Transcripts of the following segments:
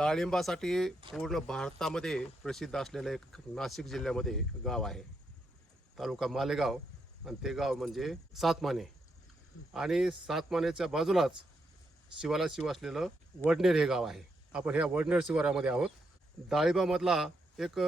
डाळिंबासाठी पूर्ण भारतामध्ये प्रसिद्ध असलेलं एक नाशिक जिल्ह्यामध्ये गाव आहे. तालुका मालेगाव आणि ते गाव म्हणजे सातमाने. आणि सातमानेच्या बाजूलाच शिवाला शिव असलेलं वडनेर हे गाव आहे. आपण ह्या वडनेर शिवारामध्ये आहोत. डाळिंबामधला एक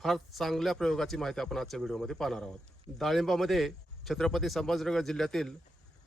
फार चांगल्या प्रयोगाची माहिती आपण आजच्या व्हिडिओमध्ये पाहणार आहोत. डाळिंबामध्ये छत्रपती संभाजीनगर जिल्ह्यातील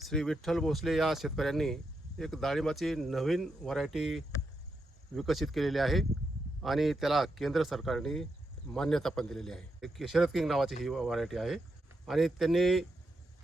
श्री विठ्ठल भोसले या शेतकऱ्यांनी एक डाळिंबाची नवीन व्हरायटी विकसित केलेली आहे आणि त्याला केंद्र सरकारने मान्यता पण दिलेली आहे. एक शरद किंग नावाची ही व्हरायटी आहे आणि त्यांनी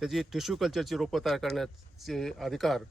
त्याची टिश्यू कल्चरची रोपं तयार करण्याचे अधिकार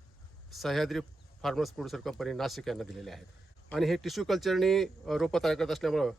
Sahyadri farmers producer company Nashik यांना दिलेले आहेत. आणि हे टिश्यू कल्चरने रोपं तयार करत असल्यामुळं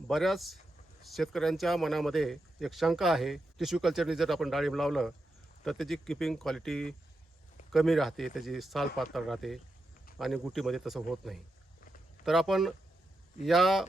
बऱ्याच शेतकऱ्यांच्या मनामध्ये एक शंका आहे. टिश्यू कल्चरने जर आपण डाळिंब लावलं तर त्याची किपिंग क्वालिटी कमी राहते त्याची साल पातळ राहते आणि गुटीमध्ये तसं होत नाही. तर आपण या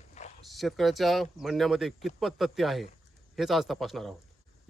शेतकऱ्याच्या म्हणण्यामध्ये कितपत तथ्य आहे हेच आज तपासणार आहोत.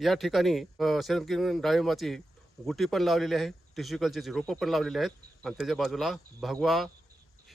या ठिकाणी शेतकरी डाळिंबाची गुटी पण लावलेली आहे टिश्यू कल्चरची रोपं पण लावलेली आहेत आणि त्याच्या बाजूला भगवा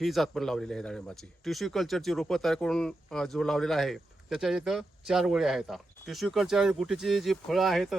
ही जात पण लावलेली आहे डाळिंबाची. टिश्यू कल्चरची रोपं तयार करून जो लावलेला आहे त्याच्या इथं चार वळी आहेत. टिश्यू कल्चर आणि गुटीची जी फळं आहेत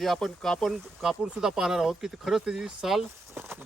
ती आपण कापून कापून सुद्धा पाहणार आहोत की ती खरंच त्याची साल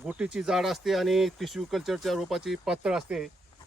गुटीची जाड असते आणि टिश्यू कल्चरच्या रोपाची पातळ असते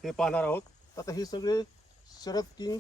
हे पाहणार आहोत. आता ही सगळे शरद किंग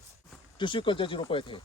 टिश्यू कल्चरची रोपं आहेत हे.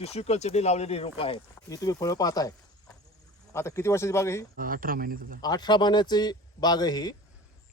टिश्यू कल्चरनी लावलेली रोपं आहेत. ही तुम्ही फळं पाहताय. आता किती वर्षाची बाग आहे ही? अठरा महिन्याचा अठरा महिन्याची बाग आहे ही.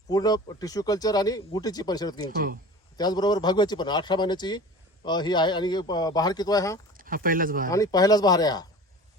पूर्ण टिश्यू कल्चर आणि गुटीची पण शरद किंगची. हो. त्याचबरोबर भगव्याची पण. अठरा महिन्याची ही आहे आणि बहार किती आहे हा? हा पहिलाच बहार. आणि पहिलाच बहार आहे हा.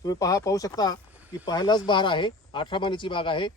तुम्ही पहा पाहू शकता की पहिलाच बहार आहे अठरा महिन्याची बाग आहे.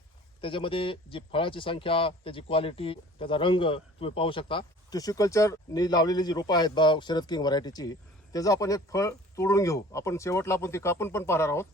त्याच्यामध्ये जी फळाची संख्या त्याची क्वालिटी त्याचा रंग तुम्ही पाहू शकता. टिश्यू कल्चरनी लावलेली जी रोपं आहेत बा शरद किंग व्हरायटीची त्याचं आपण एक फळ तोडून घेऊ. आपण शेवटला आपण ते कापून पण पाहणार आहोत.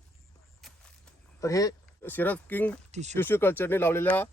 तर हे शरद किंग टिश्यू कल्चरने लावलेल्या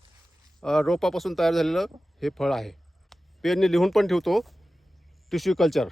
रोपापासून तयार झालेलं हे फळ आहे. पेनने लिहून पण ठेवतो. टिश्यू कल्चर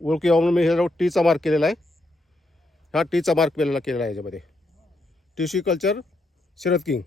ओळखी मी ह्याच्यावर टीचा मार्क केलेला आहे. हा टीचा मार्क केलेला केलेला आहे याच्यामध्ये. Tissue culture Sharad king.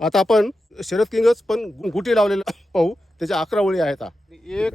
आता आपण शरद किंगच पण गुटी लावलेलं पाहू. त्याच्या अकरा ओळी आहेत एक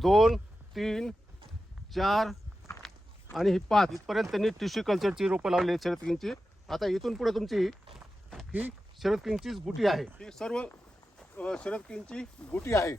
दोन तीन चार आणि ही पाच. इथपर्यंत त्यांनी टिश्यू कल्चरची रोपं लावली आहेत शरद किंगची. आता इथून पुढे तुमची ही शरद किंगचीच गुटी आहे. ही सर्व शरद किंगची गुटी आहे.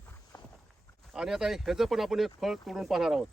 आणि आता ह्याचं पण आपण एक फळ तोडून पाहणार आहोत.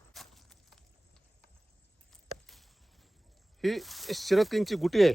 ही शरद किंगची गुटी आहे.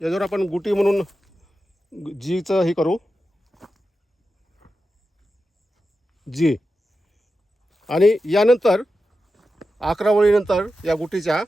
याच्यावर आपण गुटी म्हणून जीचं हे करू. जी. आणि यानंतर अकरावळीनंतर या गुटीच्या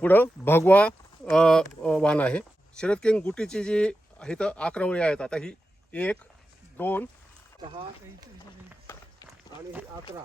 पुढं भगवा वाहन आहे. शरद किंग गुटीची जी इथं अकरावळी आहेत. आता ही एक दोन सहा आणि ही अकरा.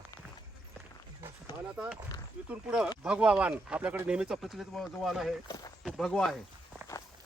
आणि आता इथून पुढं भगवा वाण आपल्याकडे नेहमीचा प्रचलित जो वाण आहे तो भगवा आहे.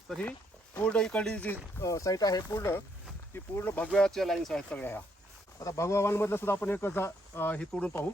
तर ही पूर्ण इकडली जी साईट आहे पूर्ण ती पूर्ण भगव्याच्या लाईन्स आहेत सगळ्या ह्या. आता भगवा वाणमधलं सुद्धा आपण एक हे तोडून पाहू.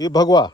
ही भगवा.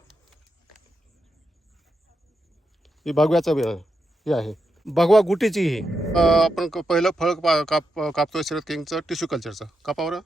ही भगव्याचं हे आहे. भगवा गुटीची ही. आपण पहिलं फळ काप कापतोय शरद किंगचं टिश्यू कल्चरचं कापावर?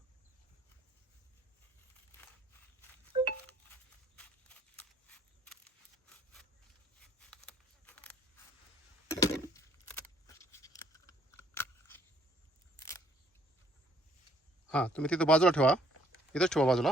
हां तुम्ही तिथं बाजूला ठेवा. इथंच ठेवा बाजूला.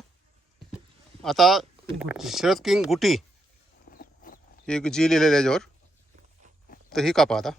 आता शरद किंग गुटी ही एक जी लिहिलेली आहे याच्यावर. तर ही कापा आता.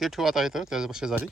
ते ठेवा आता इथं त्याच्या शेजारी.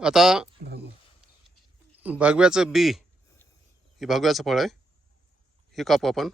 आता भागू भगव्याचं बी हे भगव्याचं फळ आहे. हे कापू आपण.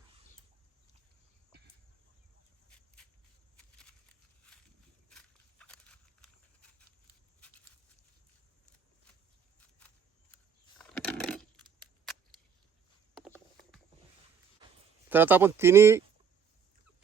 तर आता आपण तिन्ही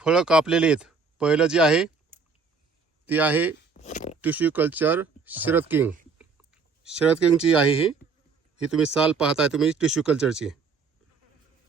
फळं कापलेली आहेत. पहिलं जे आहे ते आहे tissue culture Sharad king. Sharad किंगची आहे ही ही तुम्ही साल पाहताय तुम्ही टिश्यू कल्चरची.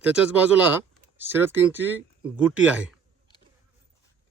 त्याच्याच बाजूला शरद किंगची गुटी आहे.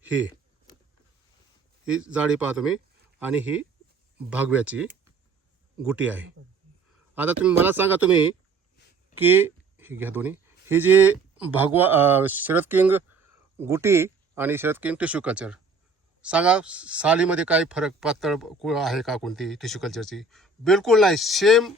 ही ही जाडी पहा तुम्ही आणि ही भागव्याची गुटी आहे. आता तुम्ही मला सांगा तुम्ही की ही घ्या दोन्ही ही जी भागवा शरद किंग गुटी आणि शरद किंग टिश्यू कल्चर सांगा सालीमध्ये काही फरक पातळ कु- आहे का कोणती टिश्यू कल्चरची बिलकुल नाही. सेम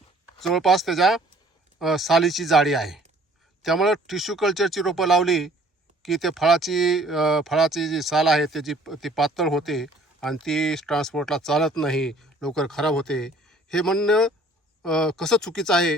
जवळपास त्याच्या सालीची जाडी आहे. त्यामुळं टिश्यू कल्चरची रोपं लावली की ते फळाची फळाची जी साल आहे त्याची ती पातळ होते आणि ती ट्रान्सपोर्टला चालत नाही लवकर खराब होते. हे म्हणणं कसं चुकीचं आहे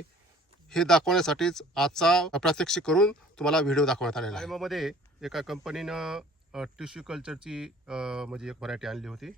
हे दाखवण्यासाठीच आजचा प्रात्यक्षिक करून तुम्हाला व्हिडिओ दाखवण्यात आलेला आहे. मध्ये एका कंपनीनं टिश्यू कल्चरची म्हणजे एक व्हरायटी आणली होती.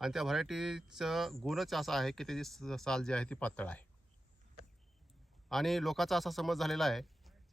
आणि त्या व्हरायटीचं गुणच असा आहे की त्याची स- साल जी आहे ती पातळ आहे. आणि लोकांचा असा समज झालेला आहे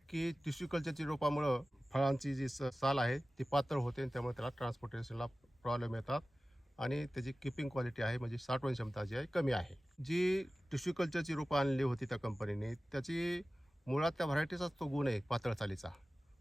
की टिश्यू कल्चरची रोपामुळं फळांची जी स- साल आहे ती पातळ होते आणि त्यामुळे त्याला ट्रान्सपोर्टेशनला प्रॉब्लेम येतात. आणि त्याची किपिंग क्वालिटी आहे म्हणजे साठवण क्षमता जी आहे कमी आहे. जी टिश्यू कल्चरची रोपं आणली होती त्या कंपनीने त्याची मुळात त्या व्हरायटीचाच तो गुण आहे पातळ चालीचा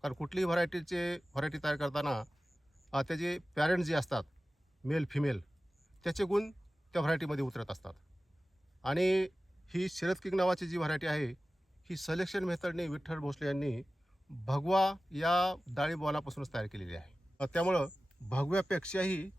कारण कुठलीही व्हरायटीचे व्हरायटी तयार करताना त्याचे पॅरेंट जे असतात मेल फिमेल त्याचे गुण त्या व्हरायटीमध्ये उतरत असतात. आणि ही शरद किंग नावाची जी व्हरायटी आहे ही सलेक्शन मेथडने विठ्ठल भोसले यांनी भगवा या डाळी बॉलापासूनच तयार केलेली आहे. त्यामुळं भगव्यापेक्षाही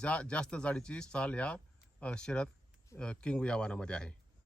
जा जास्त जाडीची साल या शरद किंग या वानामध्ये आहे.